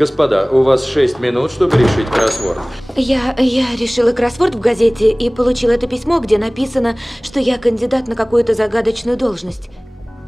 Господа, у вас 6 минут, чтобы решить кроссворд. Я, я решила кроссворд в газете и получила это письмо, где написано, что я кандидат на какую-то загадочную должность.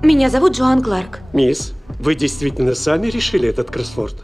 Меня зовут Джоан Кларк. Мисс, вы действительно сами решили этот кроссворд?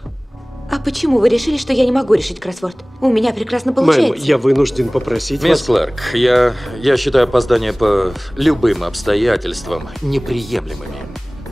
А почему вы решили, что я не могу решить кроссворд? У меня прекрасно получается. Мэм, я вынужден попросить Мисс вас... Кларк, я, я считаю опоздание по любым обстоятельствам неприемлемыми.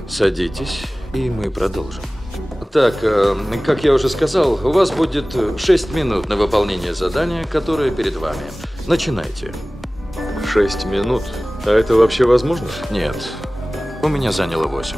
Садитесь, и мы продолжим. Так, э, как я уже сказал, у вас будет 6 минут на выполнение задания, которое перед вами. Начинайте. Шесть минут? А это вообще возможно? Нет, у меня заняло 8.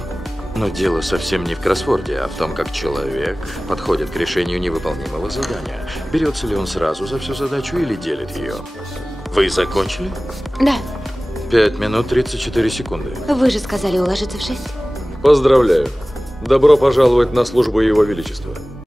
Но дело совсем не в кроссворде, а в том, как человек подходит к решению невыполнимого задания. Берется ли он сразу за всю задачу или делит ее. Вы закончили? Да, 5 минут 34 секунды. вы же сказали уложиться в шесть. Поздравляю. Добро пожаловать на службу Его Величества.